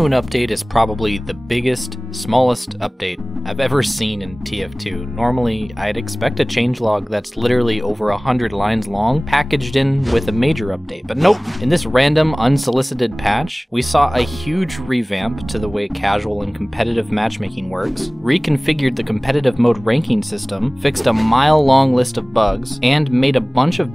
Moon update is probably the biggest, smallest update I've ever seen in TF2. Normally, I'd expect a changelog that's literally over a hundred lines long, packaged in with a major update, but nope. In this random, unsolicited patch, we saw a huge revamp to the way casual and competitive matchmaking works, reconfigured the competitive mode ranking system, fixed a mile-long list of bugs, and made a bunch of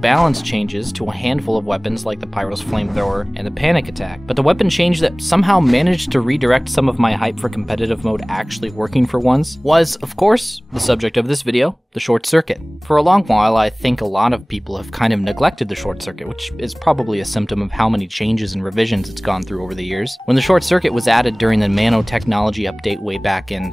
balance changes to a handful of weapons like the Pyro's Flamethrower and the Panic Attack. But the weapon change that somehow managed to redirect some of my hype for competitive mode actually working for once was, of course, the subject of this video, the short circuit. For a long while, I think a lot of people have kind of neglected the short circuit, which is probably a symptom of how many changes and revisions it's gone through over the years. When the short circuit was added during the nanotechnology update way back in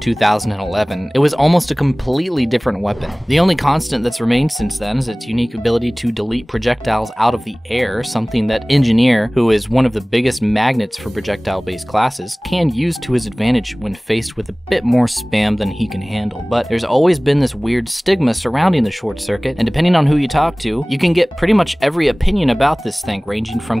2011, it was almost a completely different weapon. The only constant that's remained since then is its unique ability to delete projectiles out of the air, something that Engineer, who is one of the biggest magnets for projectile-based classes, can use to his advantage when faced with a bit more spam than he can handle. But there's always been this weird stigma surrounding the short circuit, and depending on who you talk to, you can get pretty much every opinion about this thing, ranging from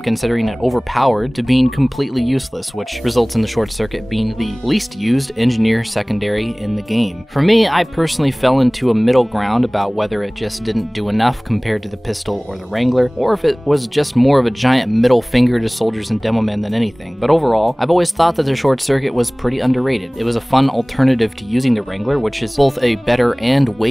considering it overpowered to being completely useless, which results in the short circuit being the least used engineer secondary in the game. For me, I personally fell into a middle ground about whether it just didn't do enough compared to the pistol or the Wrangler, or if it was just more of a giant middle finger to soldiers and demo men than anything. But overall, I've always thought that the short circuit was pretty underrated. It was a fun alternative to using the Wrangler, which is both a better and way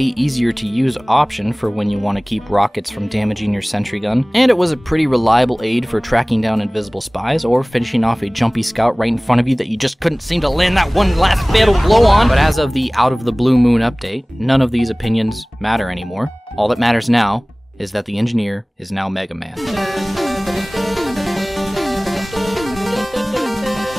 easier to use option for when you want to keep rockets from damaging your sentry gun, and it was a pretty reliable aid for tracking down invisible spies or finishing off a jumpy scout right in front of you that you just couldn't seem to land that one last fatal blow on. But as of the Out of the Blue Moon update, none of these opinions matter anymore. All that matters now is that the engineer is now Mega Man.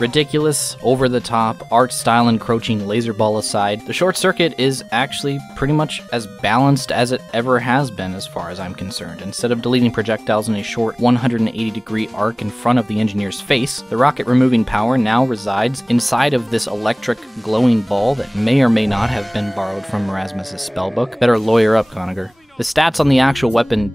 Ridiculous, over the top, art style encroaching laser ball aside, the short circuit is actually pretty much as balanced as it ever has been as far as I'm concerned. Instead of deleting projectiles in a short 180 degree arc in front of the engineer's face, the rocket removing power now resides inside of this electric glowing ball that may or may not have been borrowed from Merasmus's spellbook. Better lawyer up, Conagher. The stats on the actual weapon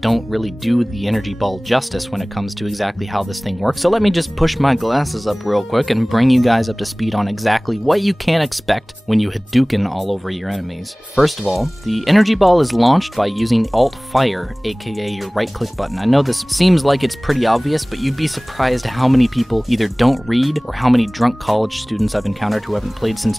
don't really do the energy ball justice when it comes to exactly how this thing works, so let me just push my glasses up real quick and bring you guys up to speed on exactly what you can expect when you Hadouken all over your enemies. First of all, the energy ball is launched by using Alt Fire, aka your right click button. I know this seems like it's pretty obvious, but you'd be surprised how many people either don't read or how many drunk college students I've encountered who haven't played since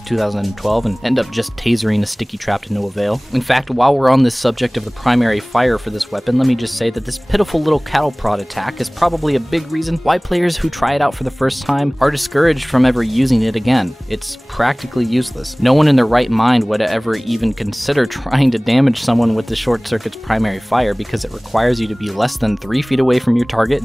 2012 and end up just tasering a sticky trap to no avail. In fact, while we're on this subject of the primary primary fire for this weapon, let me just say that this pitiful little cattle prod attack is probably a big reason why players who try it out for the first time are discouraged from ever using it again. It's practically useless. No one in their right mind would ever even consider trying to damage someone with the short circuit's primary fire because it requires you to be less than 3 feet away from your target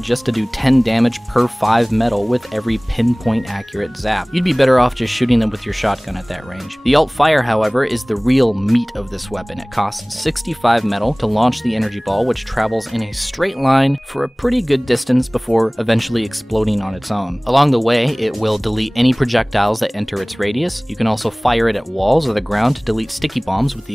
just to do 10 damage per 5 metal with every pinpoint accurate zap. You'd be better off just shooting them with your shotgun at that range. The alt fire, however, is the real meat of this weapon. It costs 65 metal to launch the energy ball, which travels in a straight line for a pretty good distance before eventually exploding on its own. Along the way, it will delete any projectiles that enter its radius. You can also fire it at walls or the ground to delete sticky bombs with the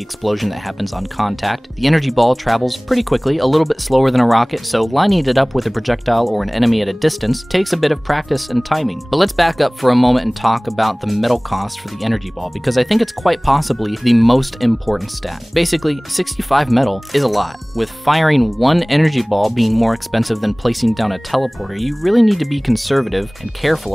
explosion that happens on contact. The energy ball travels pretty quickly, a little bit slower than a rocket, so lining it up with a projectile or an enemy at a distance takes a bit of practice and timing. But let's back up for a moment and talk about the metal cost for the energy ball, because I think it's quite possibly the most important stat. Basically, 65 metal is a lot. With firing one energy ball being more expensive than placing down a teleporter, you really need to be conservative and careful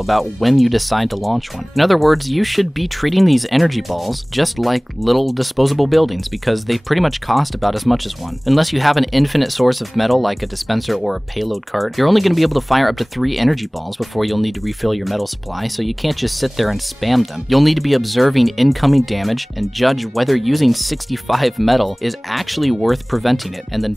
about when you decide to launch one. In other words, you should be treating these energy balls just like little disposable buildings because they pretty much cost about as much as one. Unless you have an infinite source of metal like a dispenser or a payload cart, you're only going to be able to fire up to three energy balls before you'll need to refill your metal supply, so you can't just sit there and spam them. You'll need to be observing incoming damage and judge whether using 65 metal is actually worth preventing it, and then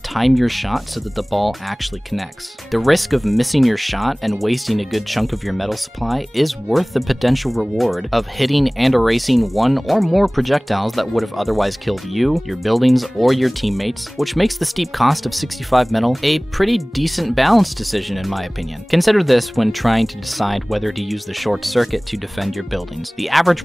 time your shot so that the ball actually connects. The risk of missing your shot and wasting a good chunk of your metal supply is worth the potential reward of hitting and erasing one or more projectiles that would have otherwise killed you, your buildings, or your teammates, which makes the steep cost of 65 metal a pretty decent balance decision in my opinion. Consider this when trying to decide whether to use the short circuit to defend your buildings. The average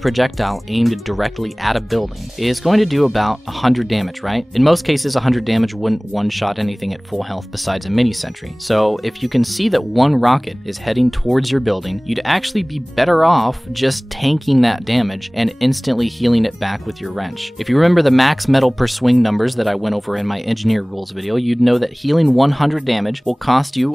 projectile aimed directly at a building is going to do about 100 damage, right? In most cases, 100 damage wouldn't one-shot anything at full health besides a mini sentry. So if you can see that one rocket is heading towards your building, you'd actually be better off just tanking that damage and instantly healing it back with your wrench. If you remember the max metal per swing numbers that I went over in my engineer rules video, you'd know that healing 100 damage will cost you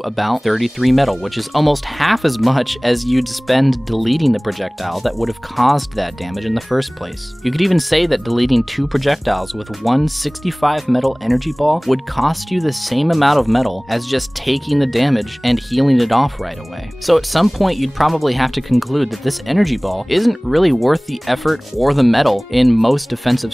about 33 metal, which is almost half as much as you'd spend deleting the projectile that would have caused that damage in the first place. You could even say that deleting two projectiles with one 65 metal energy ball would cost you the same amount of metal as just taking the damage and healing it off right away. So at some point you'd probably have to conclude that this energy ball isn't really worth the effort or the metal in most defensive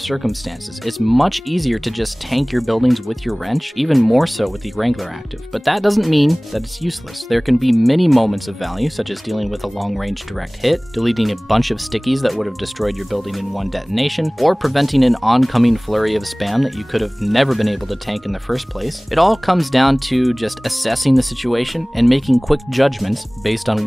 circumstances. It's much easier to just tank your buildings with your wrench, even more so with the Wrangler active. But that doesn't mean that it's useless. There can be many moments of value, such as dealing with a long range direct hit, deleting a bunch of stickies that would have destroyed your building in one detonation, or preventing an oncoming flurry of spam that you could have never been able to tank in the first place. It all comes down to just assessing the situation and making quick judgments based on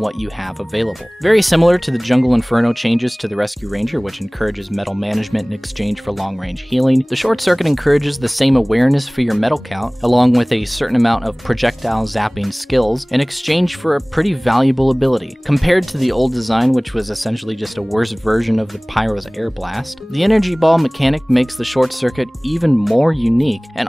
what you have available. Very similar to the Jungle Inferno changes to the Rescue Ranger, which encourages metal management in exchange for long range healing, the Short Circuit encourages the same awareness for your metal count, along with a certain amount of projectile zapping skills, in exchange for a pretty valuable ability. Compared to the old design, which was essentially just a worse version of the Pyro's Air Blast, the Energy Ball mechanic makes the Short Circuit even more unique and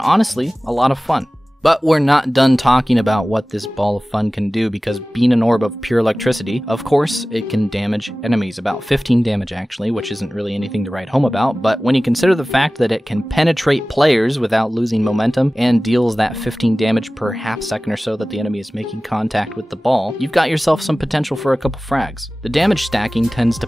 honestly a lot of fun. But we're not done talking about what this ball of fun can do because being an orb of pure electricity, of course, it can damage enemies. About 15 damage actually, which isn't really anything to write home about, but when you consider the fact that it can penetrate players without losing momentum and deals that 15 damage per half second or so that the enemy is making contact with the ball, you've got yourself some potential for a couple frags. The damage stacking tends to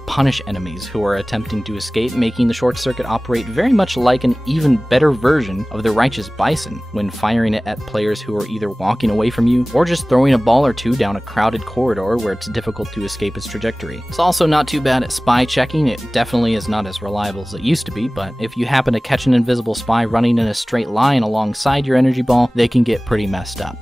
punish enemies who are attempting to escape, making the short circuit operate very much like an even better version of the Righteous Bison when firing it at players who are either walking away from you or just throwing a ball or two down a crowded corridor where it's difficult to escape its trajectory. It's also not too bad at spy checking, it definitely is not as reliable as it used to be, but if you happen to catch an invisible spy running in a straight line alongside your energy ball, they can get pretty messed up.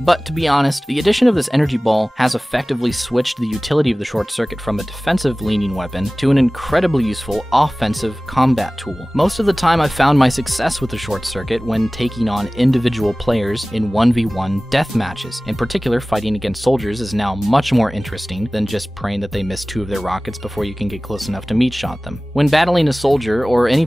But to be honest, the addition of this energy ball has effectively switched the utility of the short circuit from a defensive leaning weapon to an incredibly useful offensive combat tool. Most of the time I've found my success with the short circuit when taking on individual players in 1v1 death matches. In particular, fighting against soldiers is now much more interesting than just praying that they miss two of their rockets before you can get close enough to meat shot them. When battling a soldier or any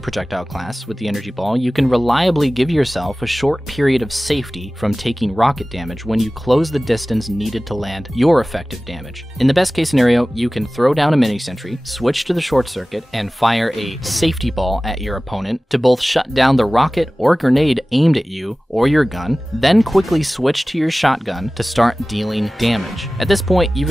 projectile class with the energy ball, you can reliably give yourself a short period of safety from taking rocket damage when you close the distance needed to land your effective damage. In the best case scenario, you can throw down a mini sentry, switch to the short circuit, and fire a safety ball at your opponent to both shut down the rocket or grenade aimed at you or your gun, then quickly switch to your shotgun to start dealing damage. At this point, you've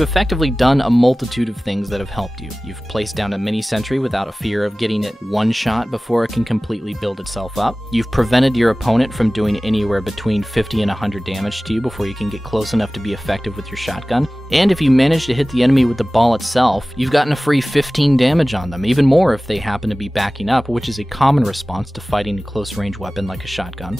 effectively done a multitude of things that have helped you. You've placed down a mini sentry without a fear of getting it one shot before it can completely build itself up. You've prevented your opponent from doing anywhere between 50 and 100 damage to you before you can get close enough to be effective with your shotgun. And if you manage to hit the enemy with the ball itself, you've gotten a free 15 damage on them, even more if they happen to be backing up, which is a common response to fighting a close range weapon like a shotgun.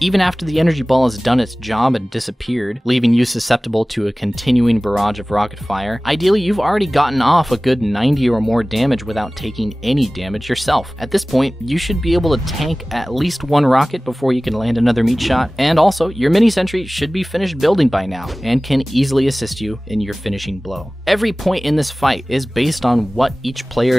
Even after the energy ball has done its job and disappeared, leaving you susceptible to a continuing barrage of rocket fire, ideally you've already gotten off a good 90 or more damage without taking any damage yourself. At this point, you should be able to tank at least one rocket before you can land another meat shot, and also your mini sentry should be finished building by now and can easily assist you in your finishing blow. Every point in this fight is based on what each player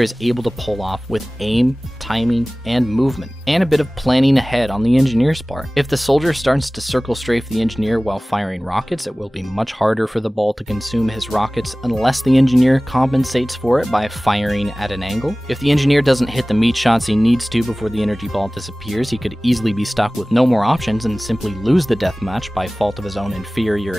is able to pull off with aim, timing, and movement, and a bit of planning ahead on the engineer's part. If the soldier starts to circle strafe the engineer engineer while firing rockets, it will be much harder for the ball to consume his rockets unless the engineer compensates for it by firing at an angle. If the engineer doesn't hit the meat shots he needs to before the energy ball disappears, he could easily be stuck with no more options and simply lose the deathmatch by fault of his own inferior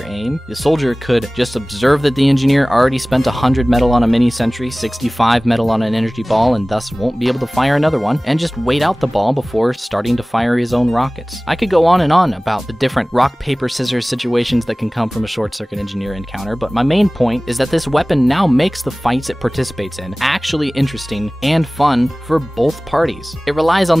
aim. The soldier could just observe that the engineer already spent 100 metal on a mini sentry, 65 metal on an energy ball, and thus won't be able to fire another one, and just wait out the ball before starting to fire his own rockets. I could go on and on about the different rock, paper, scissors situations that can come from a short circuit engineer encounter, but my main point is that this weapon now makes the fights it participates in actually interesting and fun for both parties. It relies on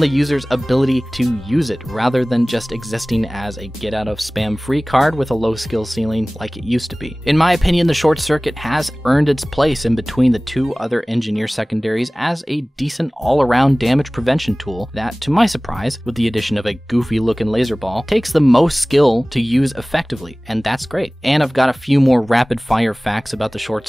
the user's ability to use it rather than just existing as a get out of spam free card with a low skill ceiling like it used to be. In my opinion, the short circuit has earned its place in between the two other engineer secondaries as a decent all around damage prevention tool that, to my surprise, with the addition of a goofy looking laser ball, takes the most skill to use effectively, and that's great. And I've got a few more rapid fire facts about the short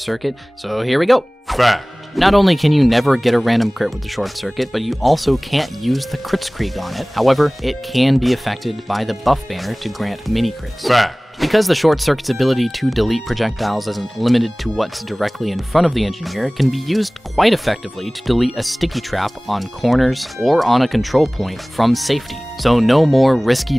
circuit, so here we go. Fact. Not only can you never get a random crit with the short circuit, but you also can't use the Kritzkrieg on it. However, it can be affected by the buff banner to grant mini crits. Fact. Because the short circuit's ability to delete projectiles isn't limited to what's directly in front of the engineer, it can be used quite effectively to delete a sticky trap on corners or on a control point from safety. So no more risky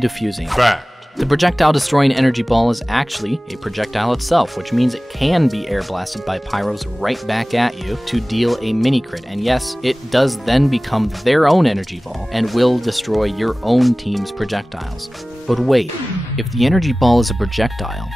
defusing. Fact. The projectile destroying energy ball is actually a projectile itself, which means it can be air blasted by pyros right back at you to deal a mini crit. And yes, it does then become their own energy ball and will destroy your own team's projectiles. But wait, if the energy ball is a projectile,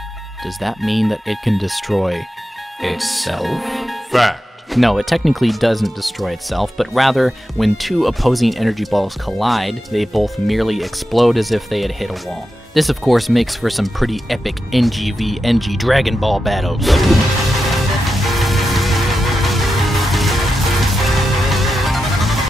does that mean that it can destroy itself? Fact. No, it technically doesn't destroy itself, but rather, when two opposing energy balls collide, they both merely explode as if they had hit a wall. This, of course, makes for some pretty epic Engie V Engie Dragon Ball battles.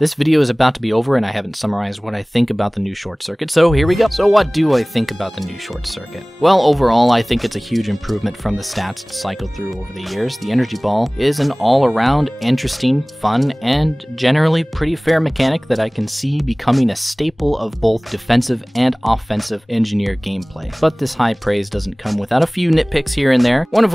This video is about to be over and I haven't summarized what I think about the new short circuit, so here we go. So what do I think about the new short circuit? Well, overall, I think it's a huge improvement from the stats it's cycled through over the years. The energy ball is an all-around interesting, fun, and generally pretty fair mechanic that I can see becoming a staple of both defensive and offensive engineer gameplay. But this high praise doesn't come without a few nitpicks here and there, one of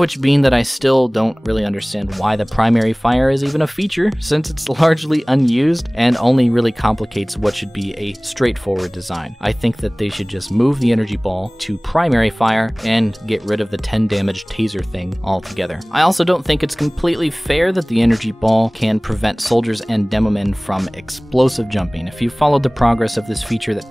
which being that I still don't really understand why the primary fire is even a feature, since it's largely unused and only really complicates what should be a straightforward design. I think that they should just move the energy ball to primary fire and get rid of the 10 damage taser thing altogether. I also don't think it's completely fair that the energy ball can prevent soldiers and demomen from explosive jumping. If you followed the progress of this feature that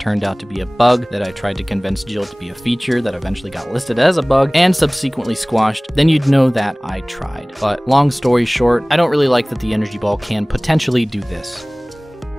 turned out to be a bug that I tried to convince Jill to be a feature that eventually got listed as a bug and subsequently squashed, then you'd know that I tried. But long story short, I don't really like that the energy ball can potentially do this.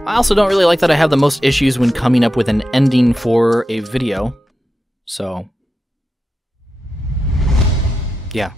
I also don't really like that I have the most issues when coming up with an ending for a video. So, yeah.